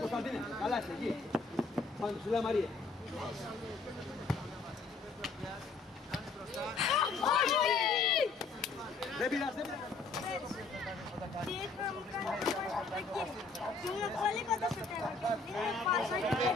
Κωνσταντίνε, καλά είσαι εκεί. Πάνω, ψηλά Μαρία. Δεν πειράζει, δεν πειράζει. Τι είχαμε κάνει εκεί. Ήμουν πολύ κοντά στο τέλος. Δίνουμε πάσα και δεν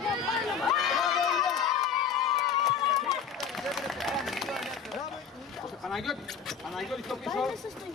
Παναγιώτη, Παναγιώτη πιο πίσω.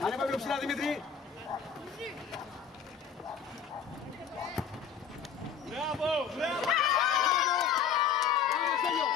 Ανέβα πιο ψηλά Δημήτρη. Μπράβο, μπράβο. Πάμε, Στέλιο.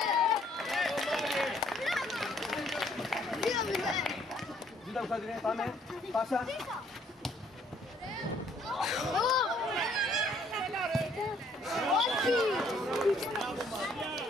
Ζήτα Κωνσταντίνε, πάμε. Πάσα.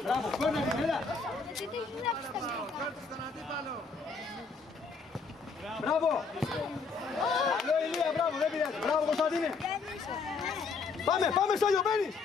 Μπράβο, κόρνερ, έλα. Κάρτε στον αντίπαλο. Μπράβο. Καλό Ηλία, μπράβο, δεν πειράζει. Μπράβο Κωνσταντίνε. Πάμε, πάμε Στέλιο, μπαίνεις.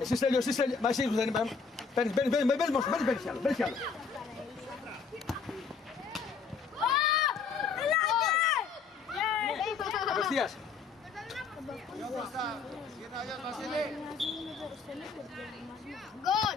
Εσύ Στέλιο, εσύ Στέλιο. Μα εσύ δεν είμαι. Παίρνεις, παίρνεις, παίρνεις, παίρνεις, μόνο σου, παίρνεις, παίρνεις κι άλλο, παίρνεις κι άλλο. Απευθείας. Πιο μπροστά. Γυρνά αλλιώς, Βασίλη. Γκολ!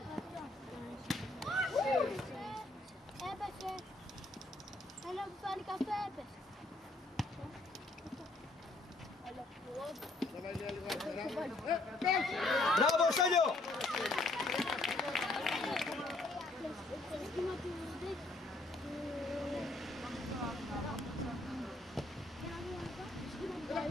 Έπεσε. Ένα μπουφάλι καφέ έπεσε. Θα βάλει λίγο αριστερά. Ε, γκολ. Μπράβο Στέλιο.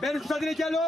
Μπαίνεις Κωνσταντίνε κι άλλο;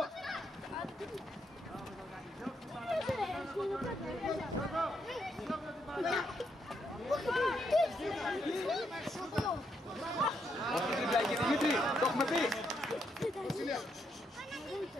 Όχι τριπλάκι Δημήτρη, το έχουμε πει.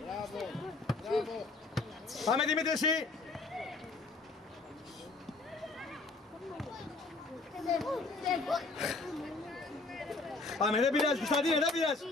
Μπράβο, μπράβο. Πάμε Δημήτρη εσύ. Πάμε, δεν πειράζει Κωνσταντίνε, δεν πειράζει.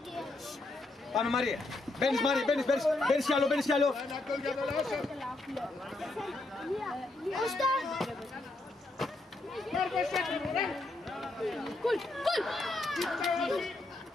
Πάμε Μαρία. Μπαίνεις Μαρία, μπαίνεις, μπαίνεις, μπαίνεις κι άλλο, μπαίνεις κι άλλο. Ένα γκολ για τον Λάσο.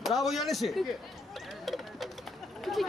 Μπράβο Γιάννηση.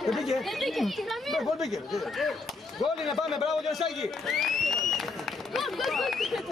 Δεν πήγε. Γκολ πήγε. Γκολ είναι, πάμε, μπράβο Γιάννησάκη. Γκολ, γκολ, γκολ.